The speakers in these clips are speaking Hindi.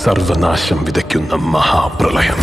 സർവനാശം വിതയ്ക്കുന്ന മഹാപ്രളയം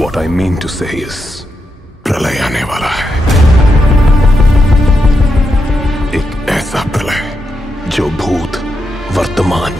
What I mean to say is, प्रलय आने वाला है एक ऐसा प्रलय जो भूत वर्तमान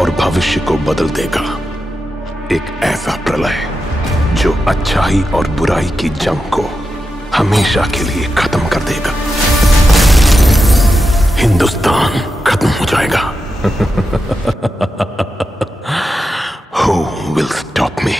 और भविष्य को बदल देगा एक ऐसा प्रलय जो अच्छाई और बुराई की जंग को हमेशा के लिए खत्म कर देगा। हिंदुस्तान खत्म हो जाएगा। Who विल स्टॉप मी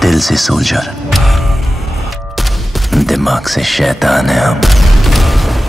दिल से सोल्जर दिमाग से शैतान है हम।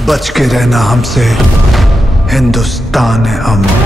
बच के रहना हमसे। हिंदुस्तान है हम।